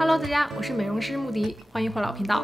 Hello，大家，我是美容师穆迪，欢迎回老频道。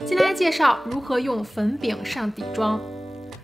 今天来介绍如何用粉饼上底妆。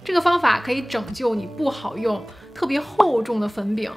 这个方法可以拯救你不好用、特别厚重的粉饼，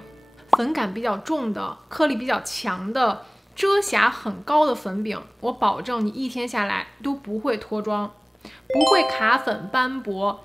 粉感比较重的、颗粒比较强的、遮瑕很高的粉饼，我保证你一天下来都不会脱妆，不会卡粉斑驳，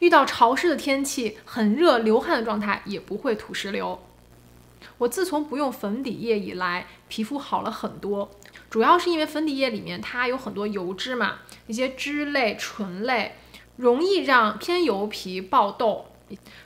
遇到潮湿的天气、很热流汗的状态也不会土石流。我自从不用粉底液以来，皮肤好了很多，主要是因为粉底液里面它有很多油脂嘛，一些脂类、醇类，容易让偏油皮爆痘。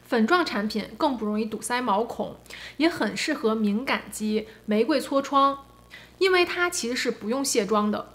粉状产品更不容易堵塞毛孔，也很适合敏感肌、玫瑰痤疮，因为它其实是不用卸妆的。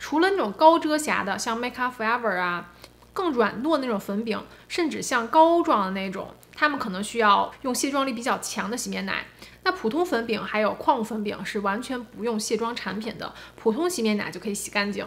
除了那种高遮瑕的，像 Make Up Forever 啊，更软糯那种粉饼，甚至像膏状的那种。他们可能需要用卸妆力比较强的洗面奶，那普通粉饼还有矿物粉饼是完全不用卸妆产品的，普通洗面奶就可以洗干净。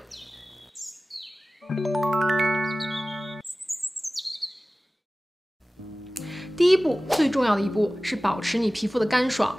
第一步最重要的一步是保持你皮肤的干爽。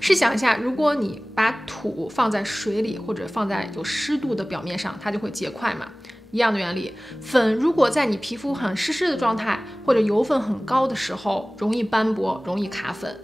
试想一下，如果你把土放在水里或者放在有湿度的表面上，它就会结块嘛。一样的原理，粉如果在你皮肤很湿湿的状态，或者油分很高的时候，容易斑驳，容易卡粉。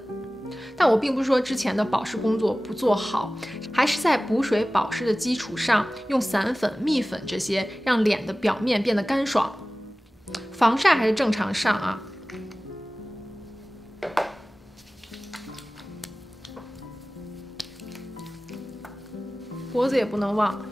但我并不是说之前的保湿工作不做好，还是在补水保湿的基础上，用散粉、蜜粉这些，让脸的表面变得干爽。防晒还是正常上啊，脖子也不能忘，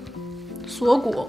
锁骨。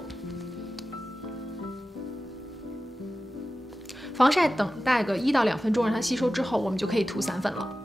防晒等待个一到两分钟，让它吸收之后，我们就可以涂散粉了。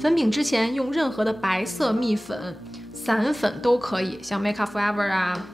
粉饼之前用任何的白色蜜粉、散粉都可以，像 Make Up Forever 啊、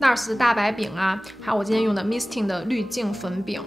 NARS 的大白饼啊，还有我今天用的 Misting 的滤镜粉饼，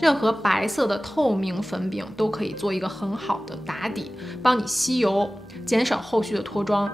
任何白色的透明粉饼都可以做一个很好的打底，帮你吸油，减少后续的脱妆。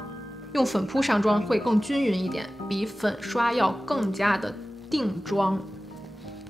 用粉扑上妆会更均匀一点，比粉刷要更加的定妆。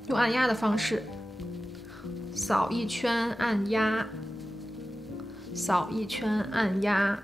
用按压的方式扫一圈，按压，扫一圈，按压。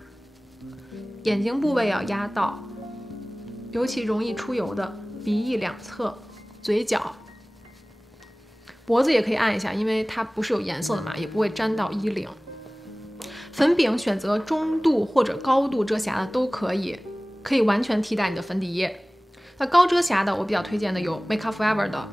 眼睛部位要压到，尤其容易出油的鼻翼两侧、嘴角、脖子也可以按一下，因为它不是有颜色的嘛，也不会沾到衣领。粉饼选择中度或者高度遮瑕的都可以，可以完全替代你的粉底液。那高遮瑕的，我比较推荐的有 Make Up Forever 的。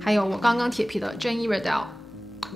还有我刚刚铁皮的 Jane Iredell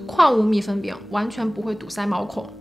矿物蜜粉饼，完全不会堵塞毛孔。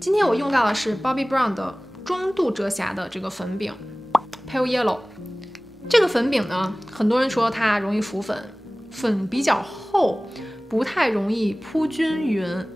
今天我用到的是 Bobbi Brown 的中度遮瑕的这个粉饼 Pale Yellow。这个粉饼呢，很多人说它容易浮粉，粉比较厚，不太容易铺均匀。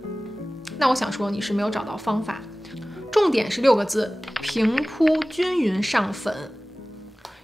那我想说你是没有找到方法。重点是六个字：平铺均匀上粉。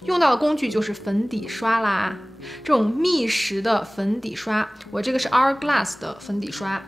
用到的工具就是粉底刷啦。这种密实的粉底刷，我这个是 Hourglass 的粉底刷，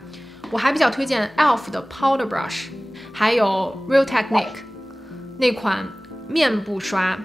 我还比较推荐 Elf 的 Powder Brush，还有 Real Technique 那款面部刷，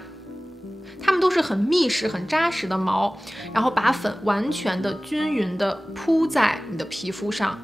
它们都是很密实、很扎实的毛，然后把粉完全的均匀的铺在你的皮肤上，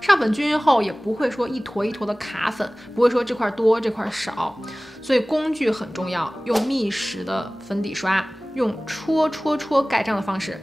上粉均匀后也不会说一坨一坨的卡粉，不会说这块多这块少，所以工具很重要，用密实的粉底刷。用戳戳戳盖章的方式。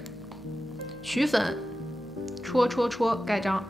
取粉，戳戳戳盖章，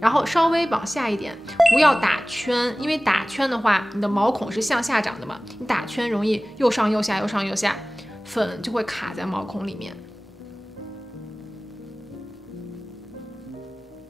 然后稍微往下一点，不要打圈，因为打圈的话，你的毛孔是向下长的嘛，你打圈容易又上又下，又上又下，粉就会卡在毛孔里面。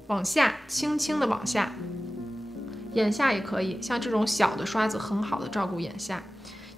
往下，轻轻的往下，眼下也可以，像这种小的刷子，很好的照顾眼下。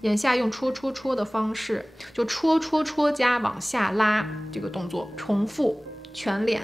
眼下用戳戳戳的方式，就戳戳戳加往下拉这个动作，重复全脸，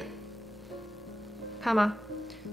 看吗？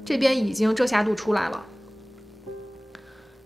这边已经遮瑕度出来了，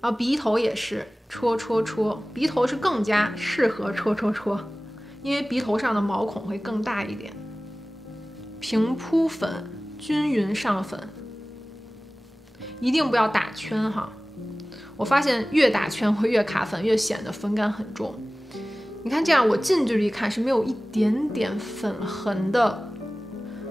然后鼻头也是戳戳戳，鼻头是更加适合戳戳戳，因为鼻头上的毛孔会更大一点。平铺粉，均匀上粉，一定不要打圈哈。我发现越打圈会越卡粉，越显得粉感很重。你看这样，我近距离看是没有一点点粉痕的。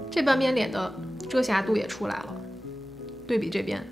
这半边脸的遮瑕度也出来了，对比这边。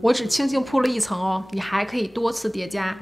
我只轻轻铺了一层哦，你还可以多次叠加。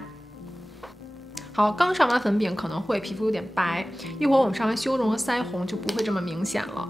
好，刚上完粉饼可能会皮肤有点白，一会儿我们上完修容和腮红就不会这么明显了。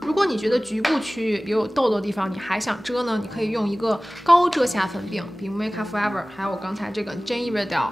如果你觉得局部区域有痘痘地方你还想遮呢，你可以用一个高遮瑕粉饼，比如 Make Up Forever，还有我刚才这个 Jenny Riddle，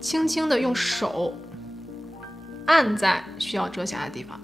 轻轻的用手按在需要遮瑕的地方，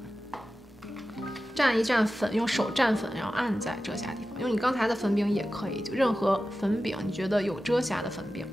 蘸一蘸粉，用手蘸粉，然后按在遮瑕地方。用你刚才的粉饼也可以，就任何粉饼你觉得有遮瑕的粉饼。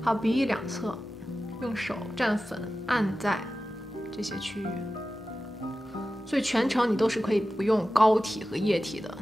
好，鼻翼两侧。用手蘸粉按在这些区域，所以全程你都是可以不用膏体和液体的。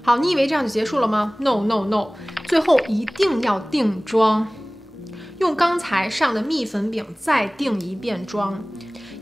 好，你以为这样就结束了吗？No No No，最后一定要定妆，用刚才上的蜜粉饼再定一遍妆，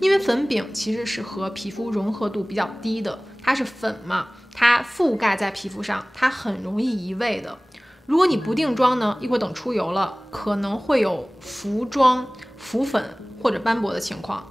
因为粉饼其实是和皮肤融合度比较低的，它是粉嘛，它覆盖在皮肤上，它很容易移位的。如果你不定妆呢，一会儿等出油了，可能会有浮妆、浮粉或者斑驳的情况。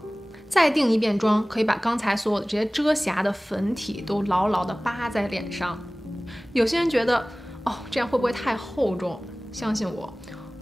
再定一遍妆，可以把刚才所有的这些遮瑕的粉体都牢牢地扒在脸上。有些人觉得，哦，这样会不会太厚重？相信我，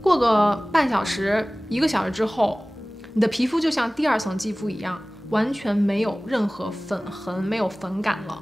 过个半小时、一个小时之后，你的皮肤就像第二层肌肤一样，完全没有任何粉痕，没有粉感了。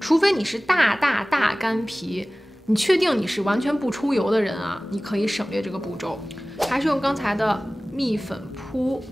除非你是大大大干皮。你确定你是完全不出油的人啊？你可以省略这个步骤，还是用刚才的蜜粉扑、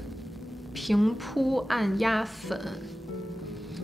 平铺、按压粉。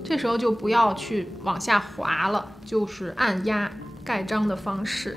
这时候就不要去往下滑了，就是按压盖章的方式。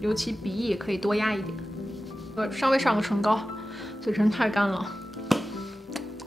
尤其鼻翼可以多压一点，呃，稍微上个唇膏，嘴唇太干了。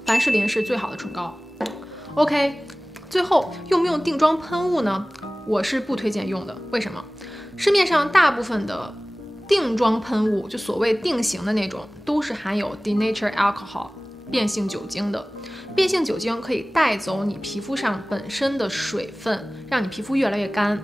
凡士林是最好的唇膏。OK，最后用不用定妆喷雾呢？我是不推荐用的，为什么？市面上大部分的定妆喷雾，就所谓定型的那种，都是含有 denatured alcohol 变性酒精的。变性酒精可以带走你皮肤上本身的水分，让你皮肤越来越干，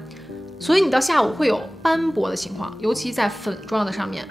所以你到下午会有斑驳的情况，尤其在粉状的上面。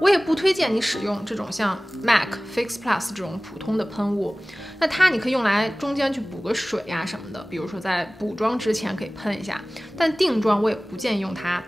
我也不推荐你使用这种像 MAC Fix Plus 这种普通的喷雾，那它你可以用来中间去补个水呀什么的，比如说在补妆之前可以喷一下。但定妆我也不建议用它，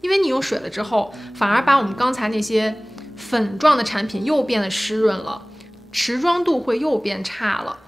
因为你用水了之后，反而把我们刚才那些粉状的产品又变得湿润了，持妆度会又变差了。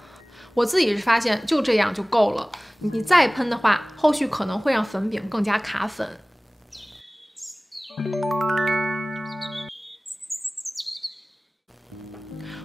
我自己是发现就这样就够了，你再喷的话，后续可能会让粉饼更加卡粉。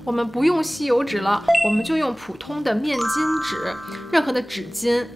我们不用吸油纸了，我们就用普通的面巾纸，任何的纸巾，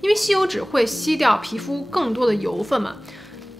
因为吸油纸会吸掉皮肤更多的油分嘛。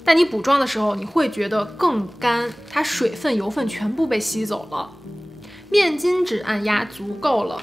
但你补妆的时候，你会觉得更干，它水分、油分全部被吸走了。面巾纸按压足够了，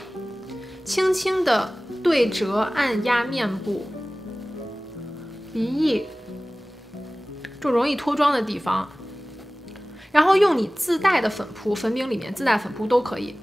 轻轻的对折按压面部、鼻翼，就容易脱妆的地方。然后用你自带的粉扑，粉饼里面自带粉扑都可以，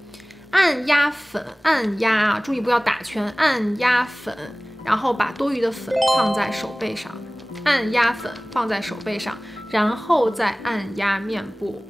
按压粉，按压啊，注意不要打圈，按压粉，然后把多余的粉放在手背上，按压粉放在手背上，然后再按压面部，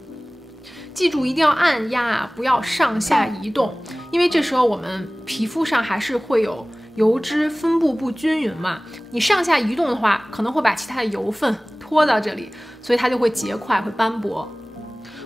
记住一定要按压啊，不要上下移动，因为这时候我们皮肤上还是会有油脂分布不均匀嘛，你上下移动的话，可能会把其他的油分拖到这里，所以它就会结块，会斑驳。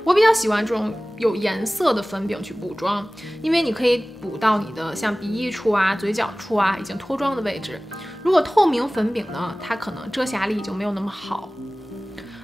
我比较喜欢这种有颜色的粉饼去补妆，因为你可以补到你的像鼻翼处啊、嘴角处啊已经脱妆的位置。如果透明粉饼呢，它可能遮瑕力就没有那么好。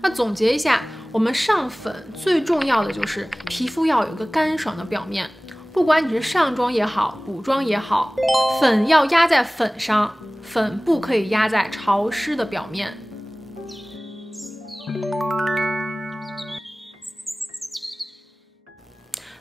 那总结一下，我们上粉最重要的就是皮肤要有一个干爽的表面，不管你是上妆也好，补妆也好，粉要压在粉上，粉不可以压在潮湿的表面。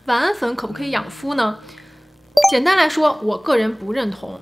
晚安粉可不可以养肤呢？简单来说，我个人不认同。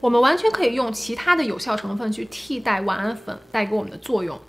我们完全可以用其他的有效成分去替代晚安粉带给我们的作用。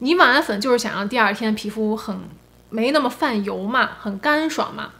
你晚安粉就是想让第二天皮肤很没那么泛油嘛，很干爽嘛。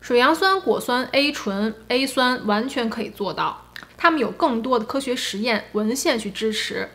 水杨酸、果酸、A 醇、A 酸完全可以做到。它们有更多的科学实验文献去支持。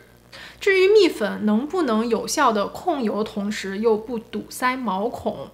至于蜜粉能不能有效的控油，同时又不堵塞毛孔，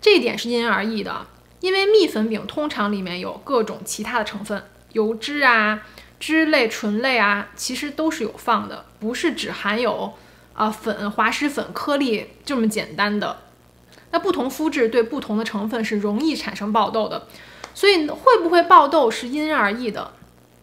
这一点是因人而异的。因为蜜粉饼通常里面有各种其他的成分，油脂啊、脂类、醇类啊，其实都是有放的，不是只含有啊粉、滑石粉颗粒这么简单的。那不同肤质对不同的成分是容易产生爆痘的，所以会不会爆痘是因人而异的。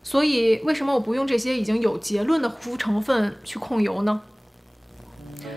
所以为什么我不用这些已经有结论的护肤成分去控油呢？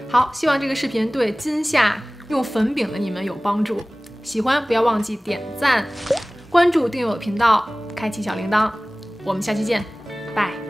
好，希望这个视频对今夏用粉饼的你们有帮助。喜欢不要忘记点赞、关注、订阅我的频道、开启小铃铛。我们下期见，拜。